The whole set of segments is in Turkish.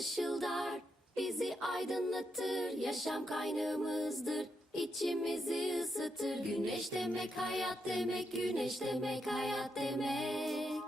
ışıldar, bizi aydınlatır, yaşam kaynağımızdır. İçimizi ısıtır, güneş demek hayat demek, güneş demek hayat demek.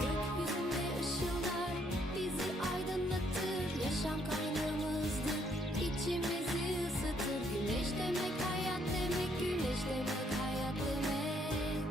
Gökyüzünde ışıldar, bizi aydınlatır, yaşam kaynağımızdır. İçimizi ısıtır, güneş demek hayat demek, güneş demek hayat demek.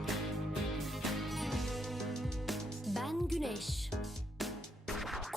Ben güneş.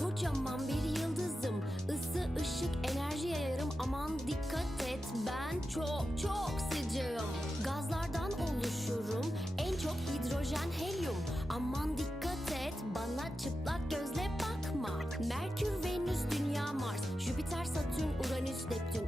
Kocaman bir yıldızım. Isı, ışık, enerji yayarım. Aman dikkat et. Ben çok çok sıcağım. Gazlardan oluşurum. En çok hidrojen, helyum. Aman dikkat et. Bana çıplak gözle bakma. Merkür, Venüs, Dünya, Mars, Jüpiter, Satürn, Uranüs, Neptün.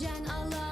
Hijyen you.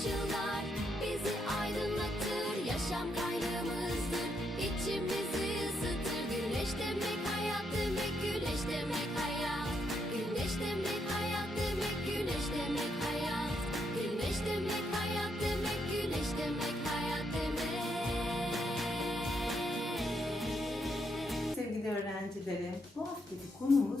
Sevgili öğrencilerim, bu haftaki konumuz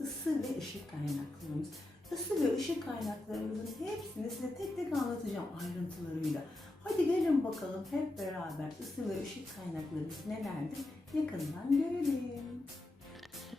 ısı ve ışık kaynaklarımız. Isı ve ışık kaynaklarımızın hepsini size tek tek anlatacağım ayrıntılarıyla. Hadi gelin bakalım hep beraber ısı ve ışık kaynaklarımız nelerdir yakından görelim.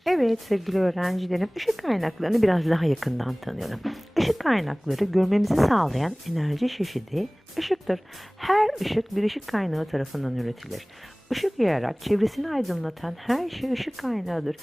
Evet sevgili öğrencilerim, ışık kaynaklarını biraz daha yakından tanıyalım. Işık kaynakları görmemizi sağlayan enerji çeşidi ışıktır. Her ışık bir ışık kaynağı tarafından üretilir. Işık yayarak çevresini aydınlatan her şey ışık kaynağıdır.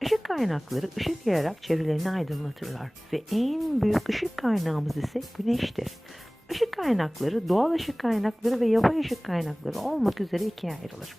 Işık kaynakları ışık yayarak çevrelerini aydınlatırlar ve en büyük ışık kaynağımız ise güneştir. Işık kaynakları doğal ışık kaynakları ve yapay ışık kaynakları olmak üzere ikiye ayrılır.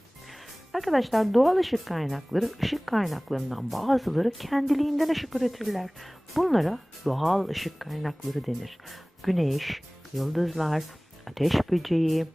Arkadaşlar doğal ışık kaynakları ışık kaynaklarından bazıları kendiliğinden ışık üretirler. Bunlara doğal ışık kaynakları denir. Güneş, yıldızlar, ateş böceği,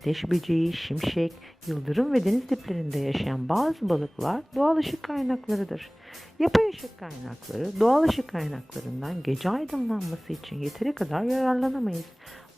ateş böceği, şimşek, yıldırım ve deniz diplerinde yaşayan bazı balıklar doğal ışık kaynaklarıdır. Yapay ışık kaynakları doğal ışık kaynaklarından gece aydınlanması için yeteri kadar yararlanamayız.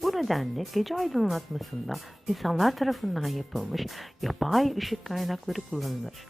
Bu nedenle gece aydınlatmasında insanlar tarafından yapılmış yapay ışık kaynakları kullanılır.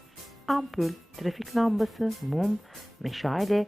Ampul, trafik lambası, mum, meşale,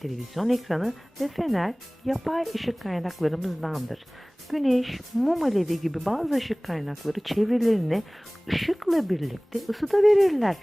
televizyon ekranı ve fener yapay ışık kaynaklarımızdandır. Güneş, mum alevi gibi bazı ışık kaynakları çevrelerine ışıkla birlikte ısı da verirler.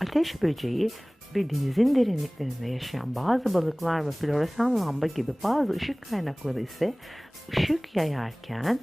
Ateş böceği ve denizin derinliklerinde yaşayan bazı balıklar ve floresan lamba gibi bazı ışık kaynakları ise ışık yayarken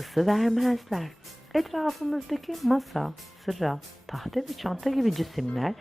ısı vermezler. Etrafımızdaki masa, sıra, tahta ve çanta gibi cisimler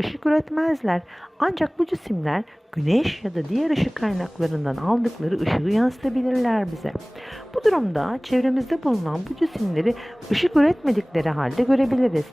ışık üretmezler. Ancak bu cisimler güneş ya da diğer ışık kaynaklarından aldıkları ışığı yansıtabilirler bize. Bu durumda çevremizde bulunan bu cisimleri ışık üretmedikleri halde görebiliriz.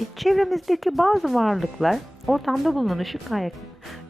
E, çevremizdeki bazı varlıklar ortamda bulunan ışık, kaynak,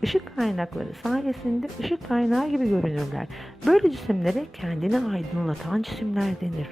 ışık kaynakları sayesinde ışık kaynağı gibi görünürler. Böyle cisimlere kendini aydınlatan cisimler denir.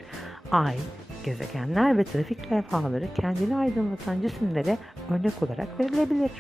Ay, gezegenler ve trafik levhaları kendini aydınlatan cisimlere örnek olarak verilebilir.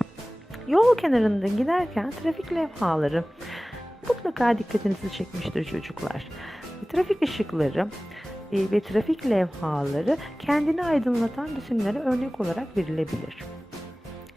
Yol kenarında giderken trafik levhaları mutlaka dikkatinizi çekmiştir çocuklar. Trafik ışıkları e, ve trafik levhaları kendini aydınlatan cisimlere örnek olarak verilebilir.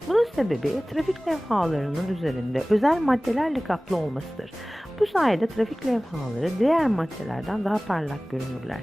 Bunun sebebi trafik levhalarının üzerinde özel maddelerle kaplı olmasıdır. Bu sayede trafik levhaları diğer maddelerden daha parlak görünürler.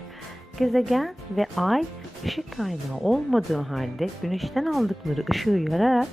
Gezegen ve ay ışık kaynağı olmadığı halde güneşten aldıkları ışığı yararak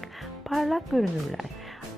parlak görünürler.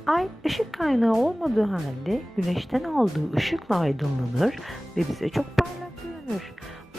Ay ışık kaynağı olmadığı halde güneşten aldığı ışıkla aydınlanır ve bize çok parlak görünür.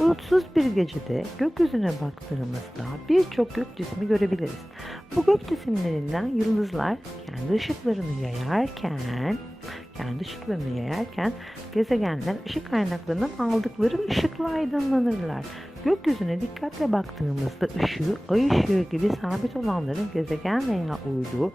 Bulutsuz bir gecede gökyüzüne baktığımızda birçok gök cismi görebiliriz. Bu gök cisimlerinden yıldızlar kendi ışıklarını yayarken kendi ışıklarını yayarken gezegenler ışık kaynaklarından aldıkları ışıkla aydınlanırlar. Gökyüzüne dikkatle baktığımızda ışığı ay ışığı gibi sabit olanların gezegen veya uydu,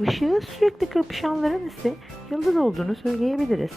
ışığı sürekli kırpışanların ise yıldız olduğunu söyleyebiliriz.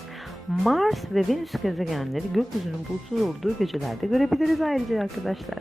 Mars ve Venüs gezegenleri gökyüzünün bulutsuz olduğu gecelerde görebiliriz ayrıca arkadaşlar.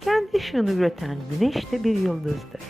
Kendi ışığını üreten güneş de bir yıldızdır.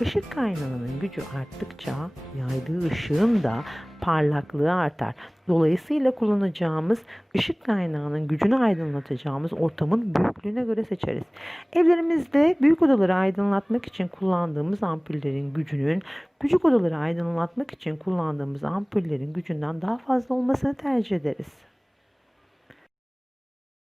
Işık kaynağının gücü arttıkça yaydığı ışığın da parlaklığı artar. Dolayısıyla kullanacağımız ışık kaynağının gücünü aydınlatacağımız ortamın büyüklüğüne göre seçeriz. Evlerimizde büyük odaları aydınlatmak için kullandığımız ampullerin gücünün küçük odaları aydınlatmak için kullandığımız ampullerin gücünden daha fazla olmasını tercih ederiz.